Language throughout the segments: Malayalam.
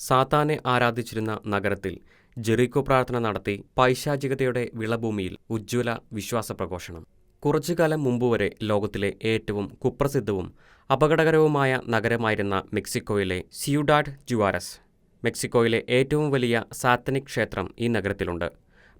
സാത്താനെ ആരാധിച്ചിരുന്ന നഗരത്തിൽ ജെറീക്കോ പ്രാർത്ഥന നടത്തി പൈശാചികതയുടെ വിളഭൂമിയിൽ ഉജ്ജ്വല വിശ്വാസ വിശ്വാസപ്രഘോഷണം കുറച്ചുകാലം മുമ്പുവരെ ലോകത്തിലെ ഏറ്റവും കുപ്രസിദ്ധവും അപകടകരവുമായ നഗരമായിരുന്ന മെക്സിക്കോയിലെ സിയുഡാഡ് ജുവാരസ്. മെക്സിക്കോയിലെ ഏറ്റവും വലിയ സാത്തനിക് ക്ഷേത്രം ഈ നഗരത്തിലുണ്ട്.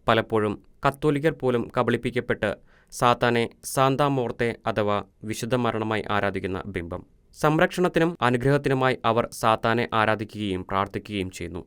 പലപ്പോഴും കത്തോലിക്കർ പോലും കബളിപ്പിക്കപ്പെട്ട് സാത്താനെ സാന്താമോർത്തെ അഥവാ വിശുദ്ധ മരണമായി ആരാധിക്കുന്ന ബിംബം. സംരക്ഷണത്തിനും അനുഗ്രഹത്തിനുമായി അവർ സാത്താനെ ആരാധിക്കുകയും പ്രാർത്ഥിക്കുകയും ചെയ്യുന്നു.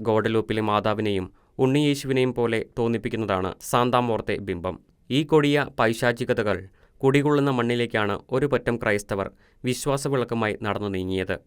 ഗോഡലൂപ്പിലെ മാതാവിനെയും ഉണ്ണിയേശുവിനെയും പോലെ തോന്നിപ്പിക്കുന്നതാണ് സാന്താമോർത്തെ ബിംബം. ഈ കൊടിയ പൈശാചികതകൾ കുടികൊള്ളുന്ന മണ്ണിലേക്കാണ് ഒരു പറ്റം ക്രൈസ്തവർ വിശ്വാസവിളക്കമായി നടന്നു നീങ്ങിയത്.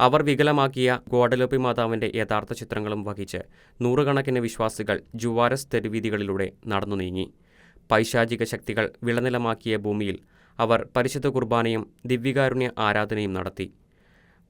അവർ വികലമാക്കിയ ഗോഡലോപ്പി മാതാവിന്റെ യഥാർത്ഥ ചിത്രങ്ങളും വഹിച്ച് നൂറുകണക്കിന് വിശ്വാസികൾ ജുവാരസ് തെരുവീതികളിലൂടെ നടന്നു നീങ്ങി. പൈശാചിക ശക്തികൾ വിളനിലമാക്കിയ ഭൂമിയിൽ അവർ പരിശുദ്ധ കുർബാനയും ദിവ്യകാരുണ്യ ആരാധനയും നടത്തി.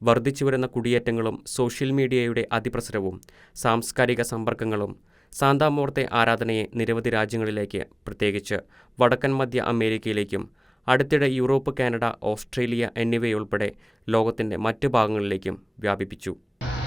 വർദ്ധിച്ചുവരുന്ന കുടിയേറ്റങ്ങളും സോഷ്യൽ മീഡിയയുടെ അതിപ്രസരവും സാംസ്കാരിക സമ്പർക്കങ്ങളും സാന്താമോർത്തെ ആരാധനയെ നിരവധി രാജ്യങ്ങളിലേക്ക് പ്രത്യേകിച്ച് വടക്കൻ മധ്യ അമേരിക്കയിലേക്കും അടുത്തിടെ യൂറോപ്പ് കാനഡ ഓസ്ട്രേലിയ എന്നിവയുൾപ്പെടെ ലോകത്തിന്റെ മറ്റ് ഭാഗങ്ങളിലേക്കും വ്യാപിപ്പിച്ചു.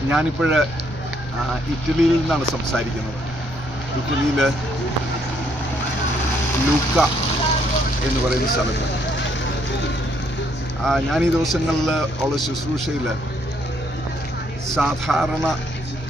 ഞാനിപ്പോൾ ഇറ്റലിയിൽ നിന്നാണ് സംസാരിക്കുന്നത്. ഇറ്റലിയിൽ ലൂക്ക എന്ന് പറയുന്ന സ്ഥലത്ത്. ഞാൻ ഈ ദിവസങ്ങളിൽ ഉള്ള ശുശ്രൂഷയിൽ സാധാരണ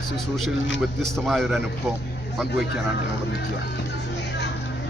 ശുശ്രൂഷയിൽ നിന്നും വ്യത്യസ്തമായ ഒരു അനുഭവം പങ്കുവയ്ക്കാനാണ് ഞാൻ ഇവിടെ നിൽക്കുക.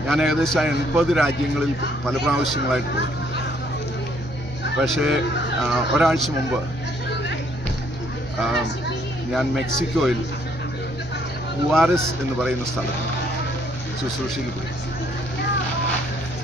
ഞാൻ ഏകദേശം എൺപത് രാജ്യങ്ങളിൽ പല പ്രാവശ്യങ്ങളായിട്ട് പോയിട്ടുണ്ട്. പക്ഷേ ഒരാഴ്ച മുമ്പ് ഞാൻ മെക്സിക്കോയിൽ ഹുവാരസ് എന്ന് പറയുന്ന സ്ഥലത്ത് ശുശ്രൂഷയിൽ പോയി.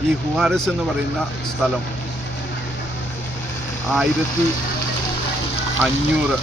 ഈ ഹുവാരസ് എന്ന് പറയുന്ന സ്ഥലം ആയിരത്തി അഞ്ഞൂറ്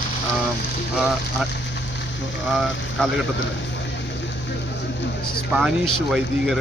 കാലഘട്ടത്തിൽ സ്പാനിഷ് വൈദികർ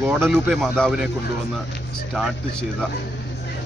ഗോഡലൂപ്പെ മാതാവിനെ കൊണ്ടുവന്ന് സ്റ്റാർട്ട് ചെയ്ത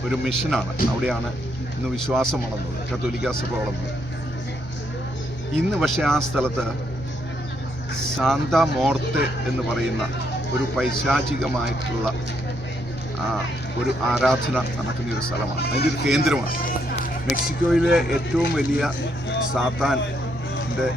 ഒരു മിഷനാണ്. അവിടെയാണ് ഇന്ന് വിശ്വാസം വളർന്നത് കത്തോലിക്ക സഭ വളർന്നത്. ഇന്ന് പക്ഷേ ആ സ്ഥലത്ത് സാന്ത മോർത്തെ എന്ന് പറയുന്ന ഒരു പൈശാചികമായിട്ടുള്ള ഒരു ആരാധന നടക്കുന്ന ഒരു സ്ഥലമാണ്. അതിന്റെ ഒരു കേന്ദ്രമാണ്. മെക്സിക്കോയിലെ ഏറ്റവും വലിയ സാത്താന്റെ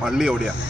പള്ളി എവിടെയാണ്?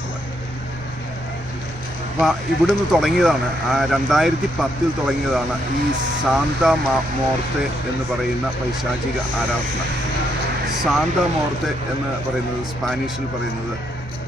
അപ്പോൾ ഇവിടുന്ന് തുടങ്ങിയതാണ് രണ്ടായിരത്തി പത്തിൽ തുടങ്ങിയതാണ് ഈ സാന്ത മോർത്തെ എന്ന് പറയുന്ന പൈശാചിക ആരാധന. സാന്ത മോർത്തെ എന്ന് പറയുന്നത് സ്പാനിഷിൽ പറയുന്നത്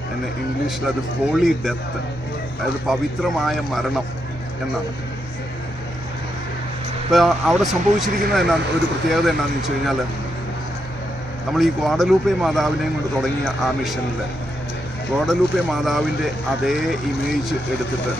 പിന്നെ ഇംഗ്ലീഷിൽ അത് ഹോളി ഡെത്ത് അതായത് പവിത്രമായ മരണം എന്നാണ്. ഇപ്പോൾ അവിടെ സംഭവിച്ചിരിക്കുന്നത് എന്നാ ഒരു പ്രത്യേകത എന്നാന്ന് വെച്ച് കഴിഞ്ഞാൽ നമ്മൾ ഈ ഗോഡലൂപ്പെ മാതാവിനെയും കൊണ്ട് തുടങ്ങിയ ആ മിഷനിൽ ഗോഡലൂപ്പെ മാതാവിന്റെ അതേ ഇമേജ് എടുത്തിട്ട്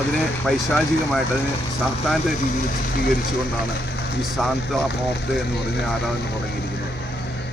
അതിനെ പൈശാചികമായിട്ട് അതിനെ സാത്താന്റെ രീതിയിൽ ചിത്രീകരിച്ചുകൊണ്ടാണ് ഈ സാന്ത മോർത്തെ എന്ന് പറയുന്ന ആരാധന തുടങ്ങിയിരിക്കുന്നത്.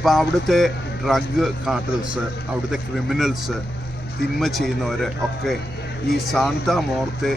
അപ്പോൾ അവിടുത്തെ ഡ്രഗ് കാർട്ടൽസ് അവിടുത്തെ ക്രിമിനൽസ് തിന്മ ചെയ്യുന്നവർ ഒക്കെ ഈ സാന്ത മോർത്തെ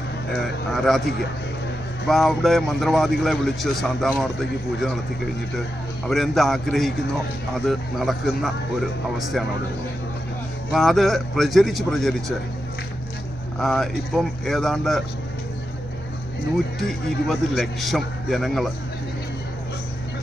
ആരാധിക്കുക. അപ്പോൾ അവിടെ മന്ത്രവാദികളെ വിളിച്ച് സാന്താമോർത്തേക്ക് പൂജ നടത്തി കഴിഞ്ഞിട്ട് അവരെന്ത് ആഗ്രഹിക്കുന്നോ അത് നടക്കുന്ന ഒരു അവസ്ഥയാണ് അവിടെ ഉള്ളത്. അപ്പോൾ അത് പ്രചരിച്ച് പ്രചരിച്ച് ഇപ്പം ഏതാണ്ട് നൂറ്റി ഇരുപത് ലക്ഷം ജനങ്ങൾ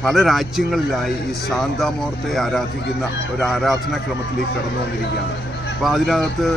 പല രാജ്യങ്ങളിലായി ഈ സാന്താമോർത്തെ ആരാധിക്കുന്ന ഒരു ആരാധനാക്രമത്തിലേക്ക് കടന്നു വന്നിരിക്കുകയാണ് അപ്പോൾ അതിനകത്ത്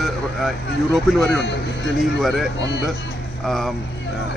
യൂറോപ്പിൽ വരെ ഉണ്ട്. ഇറ്റലിയിൽ വരെ ഉണ്ട്.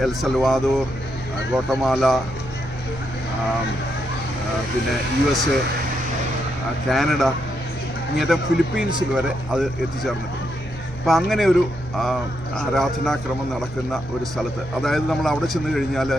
എൽ സൽവാദോർ ഗോട്ടമാല പിന്നെ യു എസ് എ കാനഡ ഇങ്ങനത്തെ ഫിലിപ്പീൻസിൽ വരെ അത് എത്തിച്ചേർന്നിട്ടുണ്ട്. അപ്പം അങ്ങനെ ഒരു ആരാധനാക്രമം നടക്കുന്ന ഒരു സ്ഥലത്ത്. അതായത് നമ്മൾ അവിടെ ചെന്ന് കഴിഞ്ഞാൽ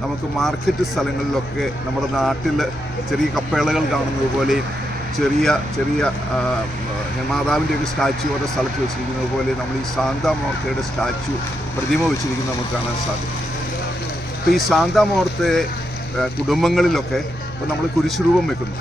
നമുക്ക് മാർക്കറ്റ് സ്ഥലങ്ങളിലൊക്കെ നമ്മുടെ നാട്ടിൽ ചെറിയ കപ്പേളകൾ കാണുന്നത് പോലെയും ചെറിയ ചെറിയ മാതാവിന്റെ ഒരു സ്റ്റാച്ചു ഓരോ സ്ഥലത്ത് വെച്ചിരിക്കുന്നത് പോലെ നമ്മൾ ഈ സാന്താമോർത്തയുടെ സ്റ്റാച്ചു പ്രതിമ വെച്ചിരിക്കുന്നത് നമുക്ക് കാണാൻ സാധിക്കും. അപ്പോൾ ഈ സാന്താമോർത്തെ മോർത്തയെ കുടുംബങ്ങളിലൊക്കെ ഇപ്പോൾ നമ്മൾ കുരിശുരൂപം വെക്കുന്നു.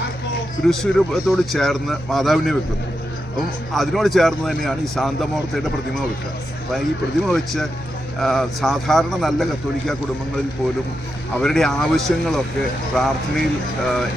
കുരിശുരൂപത്തോട് ചേർന്ന് മാതാവിനെ വെക്കുന്നു. അപ്പം അതിനോട് ചേർന്ന് തന്നെയാണ് ഈ സാന്തമോർത്തയുടെ പ്രതിമ വെക്കുക. അപ്പം ഈ പ്രതിമ വെച്ച് സാധാരണ നല്ല കത്തോലിക്ക കുടുംബങ്ങളിൽ പോലും അവരുടെ ആവശ്യങ്ങളൊക്കെ പ്രാർത്ഥനയിൽ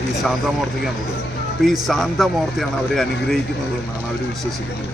ഈ ശാന്തമൂർത്തിക്കാണ് കൊടുക്കുന്നത് അപ്പോൾ ഈ ശാന്തമൂർത്തിയാണ് അവരെ അനുഗ്രഹിക്കുന്നത് എന്നാണ് അവർ വിശ്വസിക്കുന്നത്.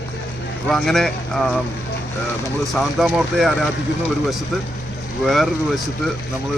അപ്പോൾ അങ്ങനെ നമ്മൾ സാന്താമോർത്തയെ ആരാധിക്കുന്ന ഒരു വശത്ത് വേറൊരു വശത്ത് നമ്മൾ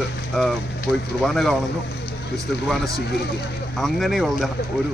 പോയി കുർബാന കാണുന്നു വിശുദ്ധ കുർബാന സ്വീകരിക്കുന്നു. അങ്ങനെയുള്ള ഒരു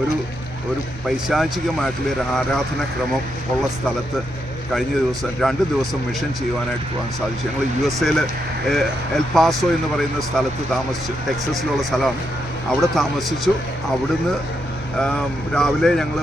ഒരു ഒരു പൈശാചികമായിട്ടുള്ള ഒരു ആരാധനാക്രമം ഉള്ള സ്ഥലത്ത് കഴിഞ്ഞ ദിവസം രണ്ട് ദിവസം മിഷൻ ചെയ്യുവാനായിട്ട് പോകാൻ സാധിച്ചു. ഞങ്ങൾ യു എസ് എയിൽ എൽപാസോ എന്ന് പറയുന്ന സ്ഥലത്ത് താമസിച്ചു. ടെക്സസിലുള്ള സ്ഥലമാണ്. അവിടെ താമസിച്ചു. അവിടുന്ന് രാവിലെ ഞങ്ങൾ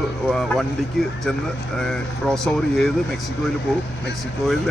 വണ്ടിക്ക് ചെന്ന് ക്രോസ് ഓവർ ചെയ്ത് മെക്സിക്കോയിൽ പോകും മെക്സിക്കോയിൽ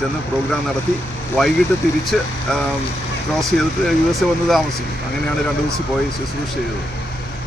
ചെന്ന് പ്രോഗ്രാം നടത്തി. വൈകിട്ട് തിരിച്ച് ക്രോസ് ചെയ്തിട്ട് യു എസ് എ വന്ന് താമസിക്കും. അങ്ങനെയാണ് രണ്ട് ദിവസം പോയി ശുശ്രൂഷ ചെയ്തത്.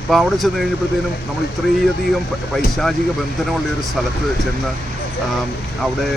അപ്പോൾ അവിടെ ചെന്ന് കഴിഞ്ഞപ്പോഴത്തേനും നമ്മൾ ഇത്രയധികം പൈശാചിക ബന്ധനമുള്ള ഒരു സ്ഥലത്ത് ചെന്ന് അവിടെ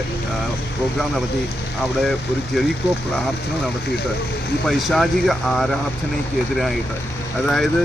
പ്രോഗ്രാം നടത്തി അവിടെ ഒരു ജെറിക്കോ പ്രാർത്ഥന നടത്തിയിട്ട് ഈ പൈശാചിക ആരാധനയ്ക്കെതിരായിട്ട് അതായത്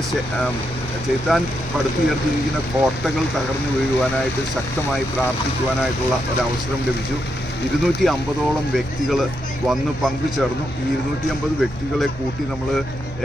ചേത്താൻ പടുത്തുയർത്തിയിരിക്കുന്ന കോട്ടകൾ തകർന്നു വീഴുവാനായിട്ട് ശക്തമായി പ്രാർത്ഥിക്കുവാനായിട്ടുള്ള ഒരവസരം ലഭിച്ചു. ഇരുന്നൂറ്റി അമ്പതോളം വ്യക്തികൾ വന്ന് പങ്കുചേർന്നു. ഈ ഇരുന്നൂറ്റി അമ്പത് വ്യക്തികളെ കൂട്ടി നമ്മൾ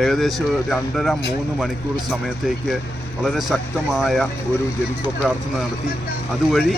ഏകദേശം രണ്ടര മൂന്ന് മണിക്കൂർ സമയത്തേക്ക് വളരെ ശക്തമായ ഒരു ജനിപ്പ പ്രാർത്ഥന നടത്തി. അതുവഴി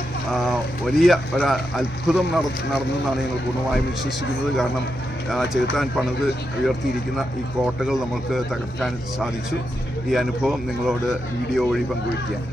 വലിയ ഒരു അത്ഭുതം നട നടന്നെന്നാണ് ഞങ്ങൾ പൂർണമായും വിശ്വസിക്കുന്നത്. കാരണം ചെകുത്താൻ പണിത് ഉയർത്തിയിരിക്കുന്ന ഈ കോട്ടകൾ നമ്മൾക്ക് തകർക്കാൻ സാധിച്ചു. ഈ അനുഭവം നിങ്ങളോട് വീഡിയോ വഴി പങ്കുവയ്ക്കുകയാണ്.